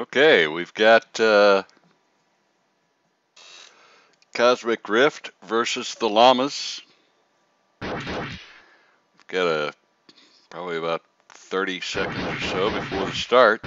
Okay, we've got uh, Cosmic Rift versus the Llamas. We've got a probably about 30 seconds or so before the start.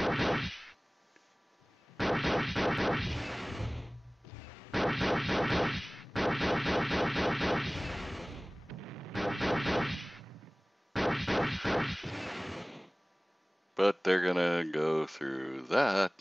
But they're gonna go through that.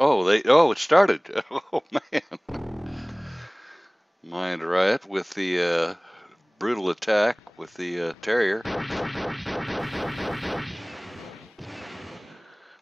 Oh, they oh it started. Oh man. Mind Riot with the uh, brutal attack with the uh, Terrier.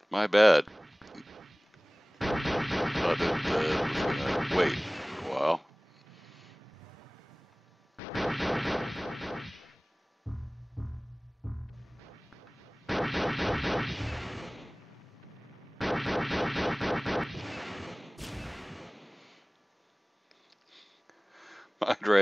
My bad. Thought it uh, was gonna wait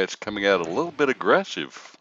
Riot's coming out a little bit aggressive.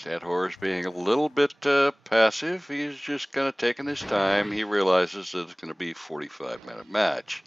Stathor's being a little bit uh, passive. He's just kind of taking his time. He realizes that it's going to be a 45 minute match.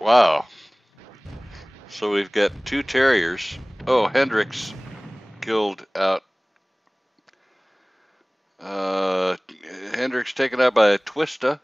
Wow. So we've got two Terriers. Oh, Hendricks killed out. Uh, Hendricks taken out by a Twista.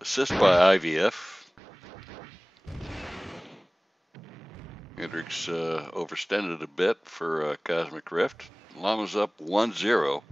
Assist by IVF. Hendricks uh, a bit for uh, Cosmic Rift. Llama's up 1-0.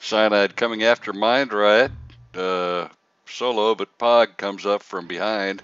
Cyanide coming after Mind Riot. Uh, solo, but Pog comes up from behind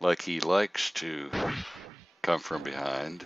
like he likes to come from behind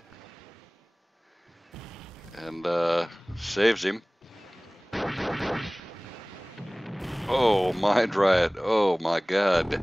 and uh, saves him. Oh, Mind Riot. Oh my god.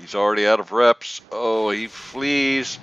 He's already out of reps. Oh, he flees.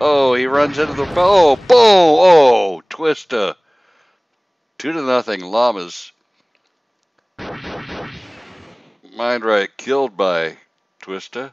Oh, he runs into the. Oh, boom! Oh, Twista. Two to nothing, Llamas. Mind Riot killed by Twista.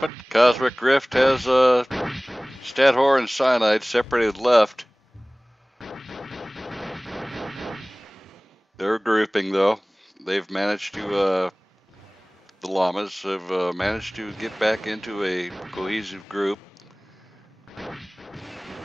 But Cosmic Rift has uh, Stathor and Cyanide separated left. They're grouping though. They've managed to uh, the llamas have uh, managed to get back into a cohesive group.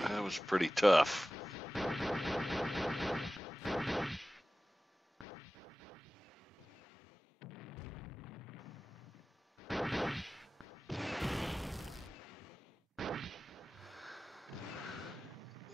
That was pretty tough.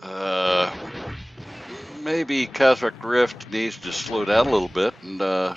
Uh, maybe Cosmic Rift needs to slow down a little bit and uh,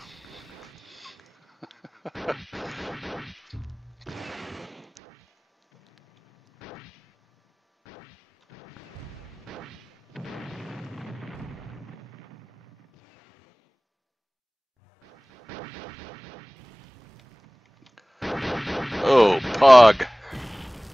oh, Pog.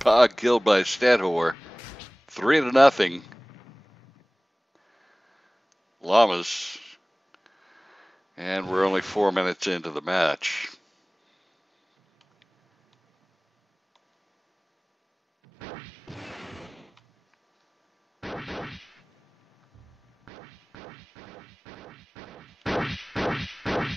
Pog killed by Stathor. Three to nothing. Llamas. And we're only four minutes into the match.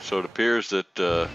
So it appears that uh,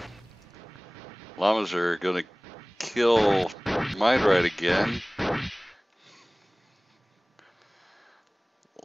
llamas are going to kill Mind Riot again.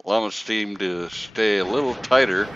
Llamas seem to stay a little tighter.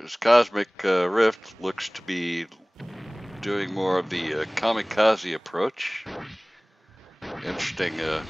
This Cosmic uh, Rift looks to be doing more of the uh, kamikaze approach. Interesting uh,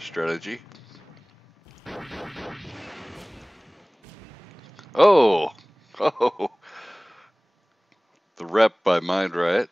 strategy. Oh, oh, the rep by Mind Riot.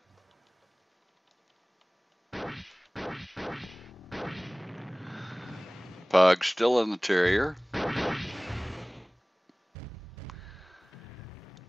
Pog still in the Terrier.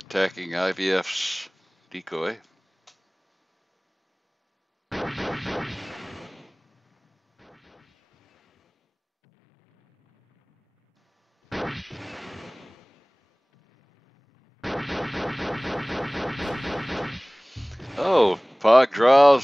Attacking IVF's decoy.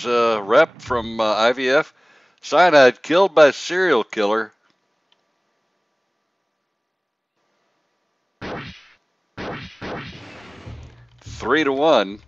Draws a rep from uh, IVF. Cyanide killed by serial killer. Three to one.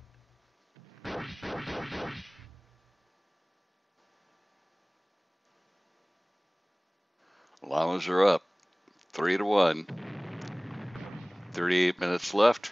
Llamas are up. Three to one. 38 minutes left.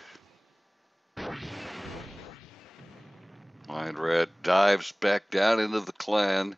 Red dives back down into the clan.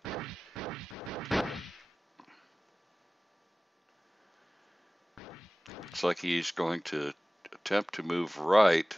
Looks like he's going to attempt to move right.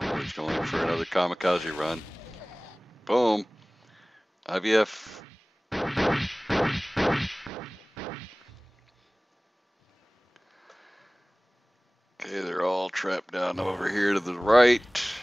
Oh, he's going for another kamikaze run. Boom. IVF. Okay, they're all trapped down over here to the right.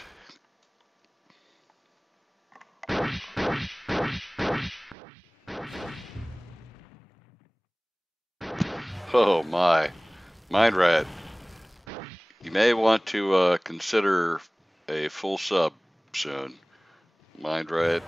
Oh my. Mind Riot. You may want to uh, consider a full sub soon. Mind Riot.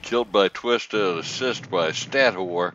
Killed by Twista, assist by Stathor.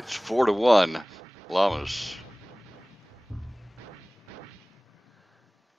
It's four to one. Llamas.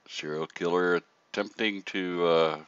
Serial killer attempting to uh,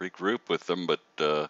regroup with them, but uh,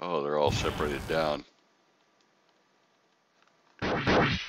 oh, they're all separated down. Yep.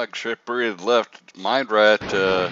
Pog separated left. Mind Riot uh,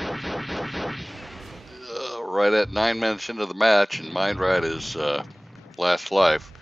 uh, right at nine minutes into the match, and Mind Riot is uh, last life.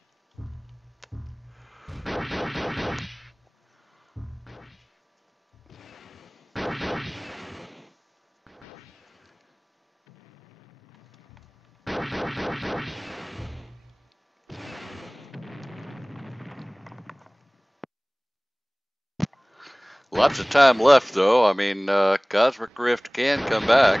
Lots of time left, though. I mean, uh, Cosmic Rift can come back.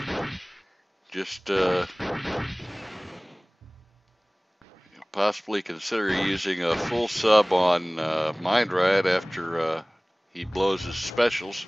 Just uh, possibly consider using a full sub on uh, Mind Riot after uh, he blows his specials.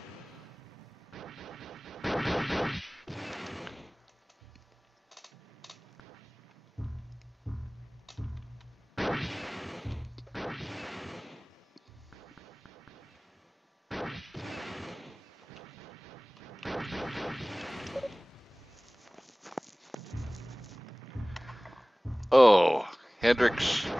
Oh, Hendricks.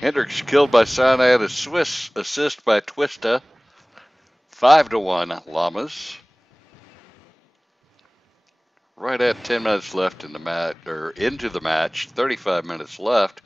Hendricks killed by cyanide, a Swiss assist by Twista. Five to one, Llamas. Right at 10 minutes left in the match, or into the match, 35 minutes left.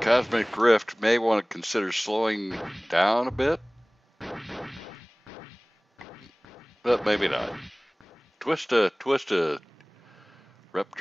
Cosmic Rift may want to consider slowing down a bit. But maybe not. Twista, Twista, rep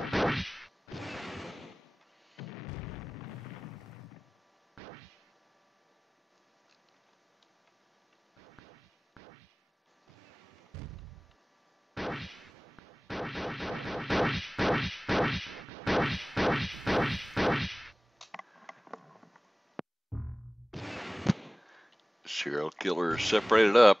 Serial killer separated up.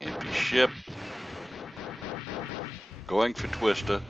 Empty ship. Going for Twista.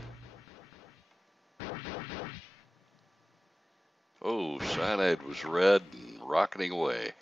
Oh, cyanide was red and rocketing away.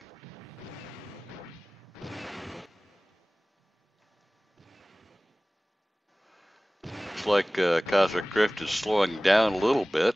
Looks like uh, Cosmic Rift is slowing down a little bit.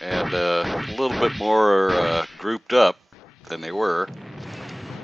And uh, a little bit more uh, grouped up than they were.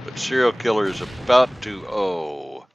But Serial Killer is about to, oh.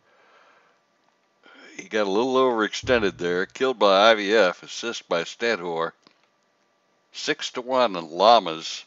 He got a little overextended there. Killed by IVF, assist by Stathor. 6 to 1 on Llamas.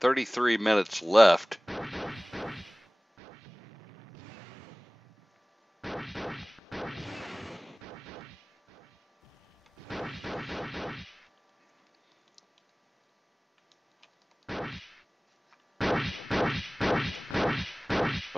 33 minutes left.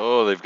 Oh, they've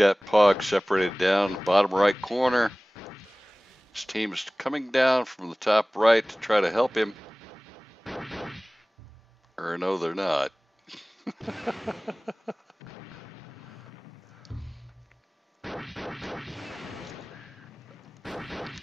separated down bottom right corner. His team is coming down from the top right to try to help him. Or no, they're not.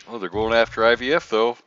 oh, they're going after IVF though.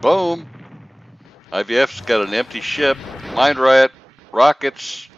Boom. IVF's got an empty ship. Mind Riot, rockets,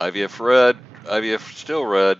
IVF red, IVF still red.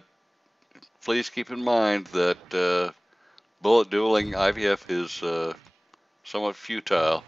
Please keep in mind that uh, bullet dueling IVF is uh, somewhat futile.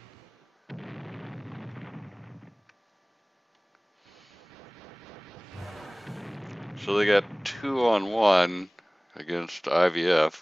So they got two on one against IVF.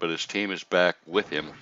But his team is back with him.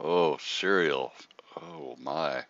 Oh, Serial. Oh my.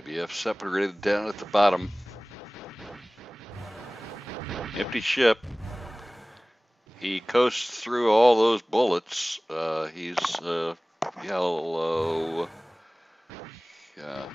IVF separated down at the bottom. Empty ship. He coasts through all those bullets. Uh, he's uh, yellow. Yeah.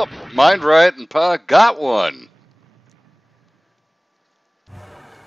Oh, Mind Riot and Pa got one.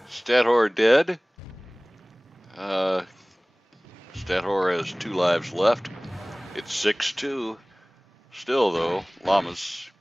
Stathor dead. Uh, Stathor has two lives left. It's 6-2. Still, though, Llamas.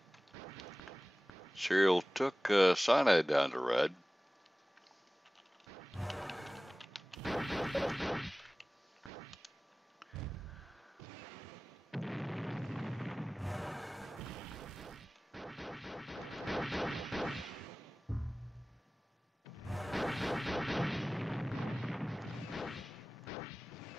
Serial took uh, Cyanide down to red.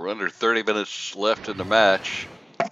We're under 30 minutes left in the match.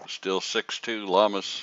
Still 6-2 Llamas.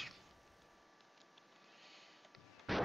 A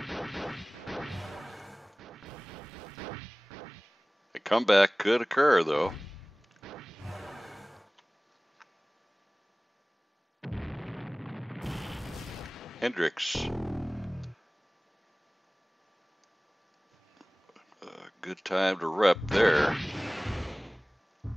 comeback could occur though. Hendricks. A good time to rep there.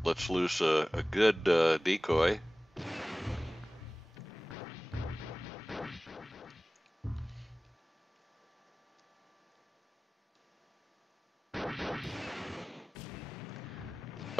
Let's loose a, a good uh, decoy.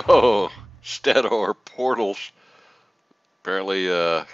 Oh, Stathor portals. Apparently, uh,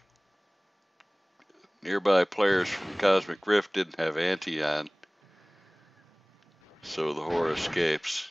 nearby players from Cosmic Rift didn't have anti on, so the whore escapes.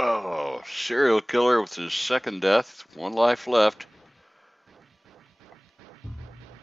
Oh, serial killer with his second death, one life left.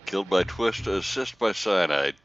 Killed by twist, assist by cyanide.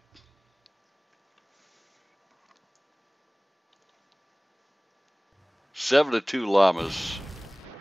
Seven to two llamas.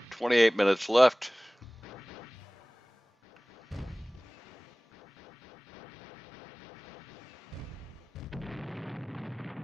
28 minutes left.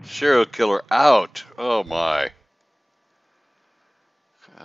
Serial killer out. Oh my.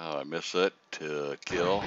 Oh, I missed that kill.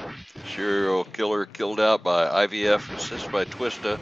Serial killer killed out by IVF, assist by Twista.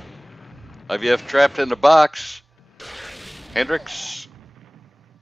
IVF trapped in the box. Hendricks.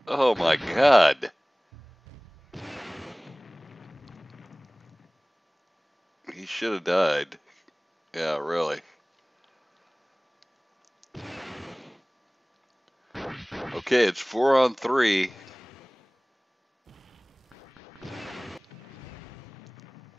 Oh my god. He should have died. Yeah, really. Okay, it's four on three.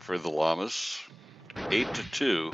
For the Llamas. Eight to two.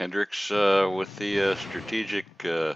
Hendricks uh, with the uh, strategic uh,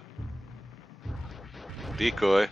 decoy.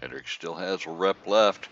Hendricks still has a rep left,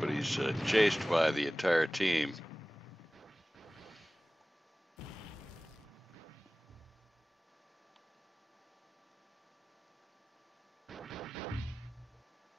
but he's uh, chased by the entire team.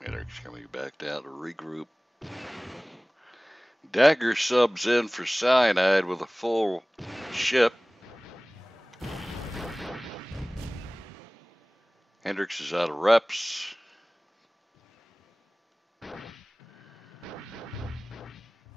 Hendricks coming back down to regroup. Dagger subs in for Cyanide with a full ship. Hendricks is out of reps.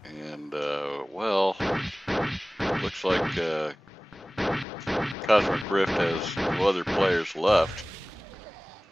And, uh, well, looks like uh, Cosmic Rift has no other players left.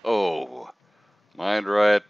Oh, Mind Riot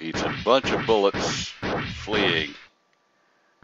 eats a bunch of bullets fleeing.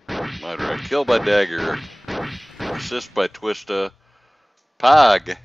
Mind Riot killed by Dagger, assist by Twista. Pog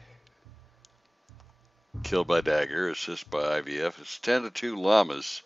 killed by Dagger, assist by IVF. It's 10 to 2 Llamas.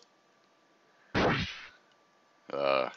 Uh,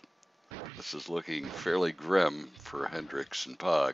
this is looking fairly grim for Hendricks and Pog.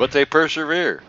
But they persevere.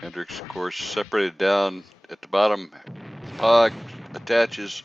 Hendricks, of course, separated down at the bottom. Pog attaches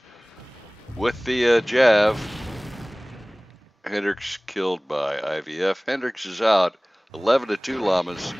with the uh, Jav Hendricks killed by IVF. Hendricks is out. 11 to 2 Llamas.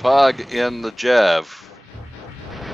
Pog in the Jav.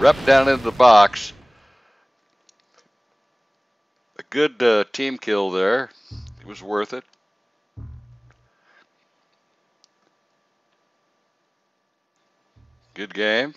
Rep down into the box. A good uh, team kill there. It was worth it. Good game.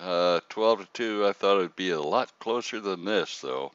Uh, 12 to 2. I thought it would be a lot closer than this, though.